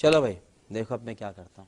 चलो भाई देखो अब मैं क्या करता हूँ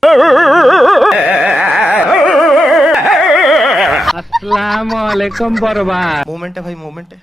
মোমেন্টে ভাই মোমেন্টে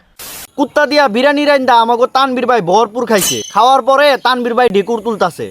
কুত্তা দিয়া বিরিয়ানি রান্দা আমাকে তানবীর ভাই ভরপুর খাইছে খাওয়ার পরে তানবীর ভাই ঢেকুর তুলতাছে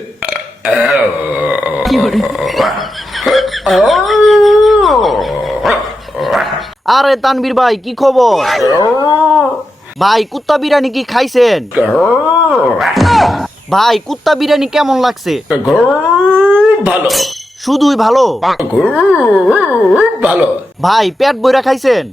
আরে তানবীর ভাই কি খবর ভাই কুত্তা বিরিয়ানি কি খাইছেন ভাই কুত্তা বিরিয়ানি কেমন লাগছে? ভালো। শুধুই ভালো? ভালো। ভাই পেট বইরা খাইছেন?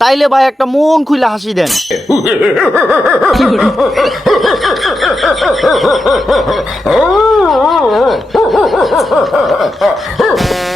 তাইলে ভাই একটা মন খুলে হাসি দেন।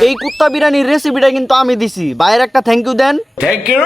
এই কুত্তা বিরিয়ানির রেসিপিটা কিন্তু আমি দিছি। ভাইয়ের একটা থ্যাংক ইউ দেন। থ্যাংক ইউ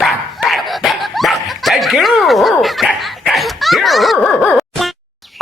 থ্যাংক ইউ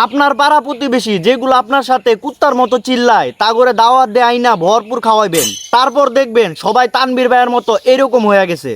আপনার পাড়া প্রতিবেশী যেগুলো আপনার সাথে কুত্তার মতো চিল্লায়, তা করে দাওয়াত দেয় আইনা ভরপুর খাওয়াইবেন। তারপর দেখবেন সবাই তানবীর ভাইয়ের মতো এরকম হয়ে গেছে।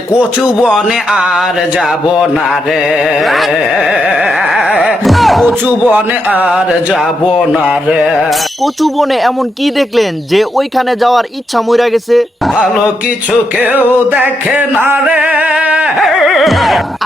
কচু বনে আর যাব না রে। কচু বনে আর যাব না রে। কচু বনে এমন কি দেখলেন যে ওইখানে যাওয়ার ইচ্ছা মইরা গেছে? ভালো কিছু কেউ দেখে না রে।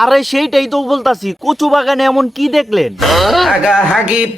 আরে সেইটাই তো বলতাছি কচু বাগানে এমন কি দেখলেন? হাগা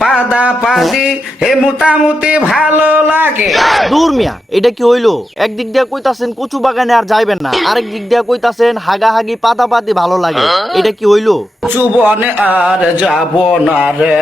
পাদা পাদি হে মোটামুটি ভালো লাগে। দূর মিয়া এটা কি হইল? একদিক দিয়ে কইতাছেন কচু বাগানে আর যাইবেন না আরেক দিক দিয়ে কইতাছেন হাগা হাগি পাতা পাতি ভালো লাগে এটা কি হইল? কচু বনে আর যাব না রে।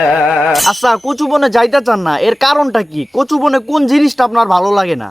আচ্ছা কচু বনে যাইতে চান না এর কারণটা কি? কচু বনে কোন জিনিসটা আপনার ভালো লাগে না?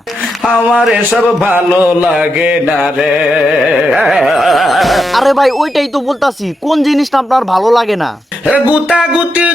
আমার এসব ভালো লাগে না রে। আরে ভাই ওইটাই তো বলতাছি কোন জিনিসটা আপনার ভালো লাগে না? গুতা গুতি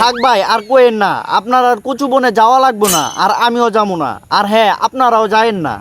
থাক ভাই আর কোয়েন না আপনার আর কচু বনে যাওয়া লাগবে না আর আমিও যাব না আর হ্যাঁ আপনারাও যায়েন না?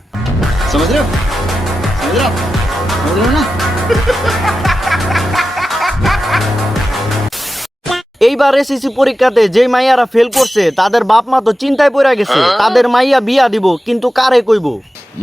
এইবার এসএসসি পরীক্ষাতে যে মাইয়ারা ফেল করছে তাদের বাপ মা তো চিন্তায় পড়ে গেছে তাদের মাইয়া বিয়া দিব কিন্তু কারে কইব?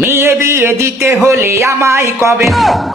মেয়ে বিয়ে দিতে হলে আমায় কবে?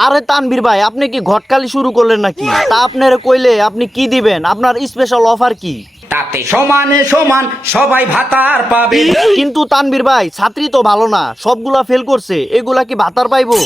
আরে তানবীর ভাই আপনি কি ঘটকালি শুরু করলেন নাকি? তা আপনারে কইলে আপনি কি দিবেন? আপনার স্পেশাল অফার কি? তাতে সমানে সমান সবাই ভাতার পাবে। কিন্তু তানবীর ভাই ছাত্রী তো ভালো না সবগুলা ফেল করছে এগুলা কি ভাতার পাইবো?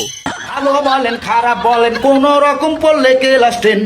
ভালো বলেন খারাপ বলেন কোন রকম পড়লে ক্লাস টেন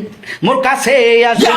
মোর কাছে আসে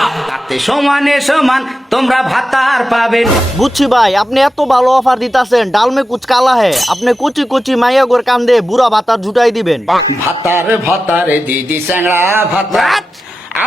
তাতে সমানে সমান তোমরা ভাতার পাবেন। বুঝছি ভাই আপনি এত ভালো অফার দিতাছেন ডালমে কুচ কালা হে আপনি কুচি কুচি মাইয়া গোর কান্দে বুড়া ভাতার ঝুটাই দিবেন। ভাতার ভাতারে দিদি স্যাংড়া ভাতার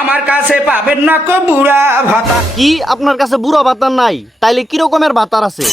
আমার কাছে পাবেন না কো বুড়া ভাতা। কি? আপনার কাছে বুড়া ভাতার নাই? তাইলে কি রকমের ভাতার আছে?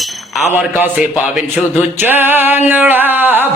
আমার কাছে পাবেন শুধু চ্যাংড়া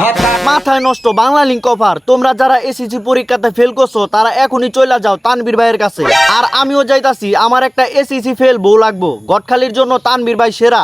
ভাতা। মাথায় নষ্ট বাংলা লিঙ্ক অফার তোমরা যারা এসএসসি পরীক্ষাতে ফেল করছ তারা এখনই চলে যাও তানবীর ভাইয়ের কাছে। আর আমিও যাইতাছি আমার একটা এসএসসি ফেল বউ লাগবো। গটখালির জন্য তানবীর ভাই সেরা।